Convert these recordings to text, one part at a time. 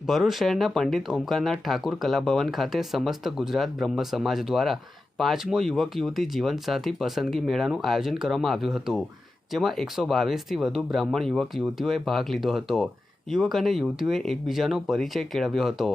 ભરૂચ શહેરના પંડિત ઓમકારનાથ ઠાકુર કલાભવન ખાતે સમસ્ત ગુજરાત બ્રહ્મ સમાજ દ્વારા પાંચમો યુવક યુવતી જીવનસાથી પસંદગી મેળાનું આયોજન કરવામાં આવ્યું હતું, જેમાં એકસો બાવીસથી વધુ બ્રાહ્મણ યુવક યુવતીઓએ ભાગ લીધો હતો. યુવક અને યુવતીઓએ એકબીજાનો પરિચય કેળવ્યો હતો.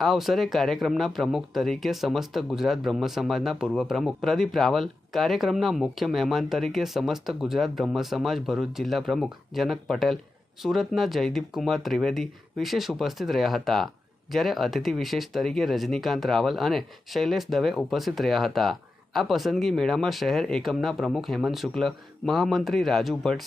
આ અવસરે કાર્યક્રમના પ્રમુખ તરીકે સમસ્ત ગુજરાત બ્રહ્મ સમાજના પૂર્વ પ્રમુખ પ્રદીપ રાવલ, કાર્યક્રમના મુખ્ય મહેમાન તરીકે સમસ્ત ગુજરાત બ્રહ્મ સમાજ ભરૂચ જિલ્લા પ્રમુખ જનક પટેલ, સુરતના જયદીપ કુમાર ત્રિવેદી વિશેષ ઉપસ્થિત રહ્યા હતા. જ્યારે અતિથિ વિશેષ તરીકે રજનીકાંત રાવલ અને શૈલેષ દવે ઉપસ્થિત રહ્યા હતા. આ પસંદગી મેળામાં શહેર એકમના પ્રમુખ હેમંત શુક્લ, મહામંત્રી રાજુ ભટ્ટ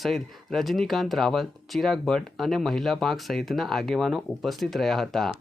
સહિત રજનીકાંત રાવલ, ચિરાગ ભટ્ટ અને મહિલા પાંખ સહિતના આગેવાનો ઉપસ્થિત રહ્યા હતા.